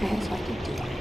Okay, so I can do it.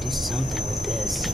do something with this.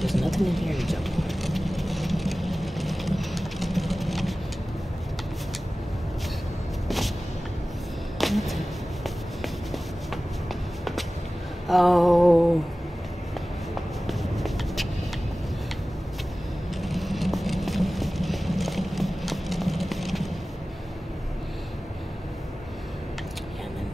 There's nothing in here to jump on. Oh.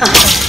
Uh -huh.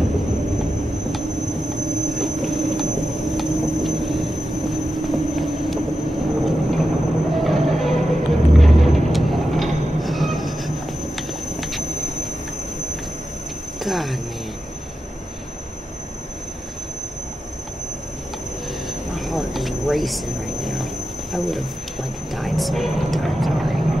heart is racing right now. I would have like died so many times already right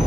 now.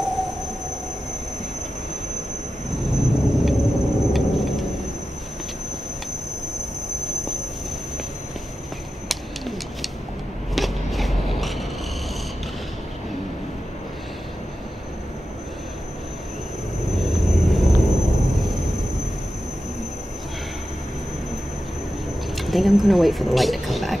Gonna wait for the light to come back.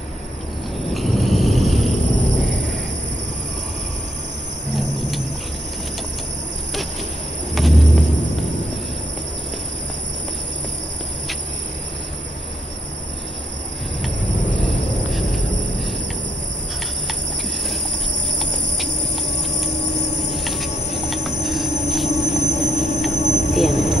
Damn it.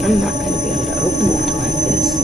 I'm not gonna be able to open that like this.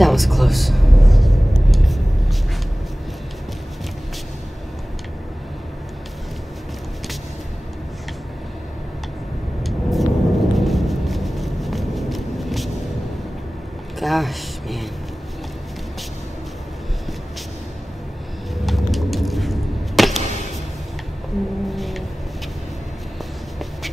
That was close.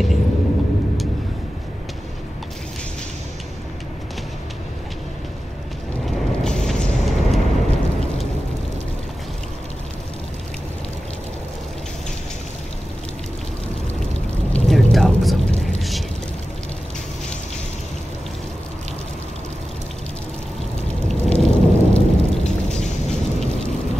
Yeah.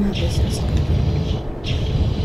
This is.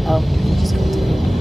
Oh, just go through.